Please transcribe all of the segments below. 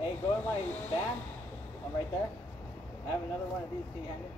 Hey, go to my van. I'm right there. I have another one of these. Can you hand it?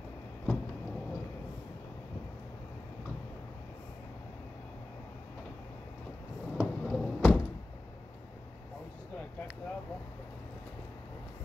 I was just gonna cut it out, bro.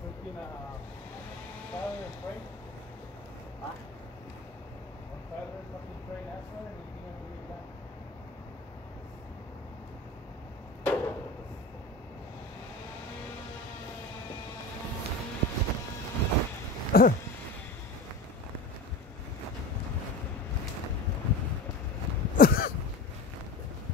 Freaking, uh,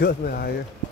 good man out here.